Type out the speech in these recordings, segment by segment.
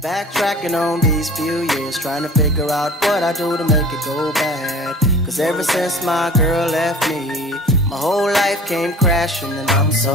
Backtracking on these few years, trying to figure out what I do to make it go bad. Cause ever since my girl left me, my whole life came crashing, and I'm so,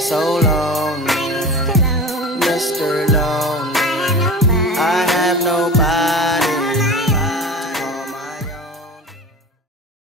so lonely. Mr. Lonely. I have nobody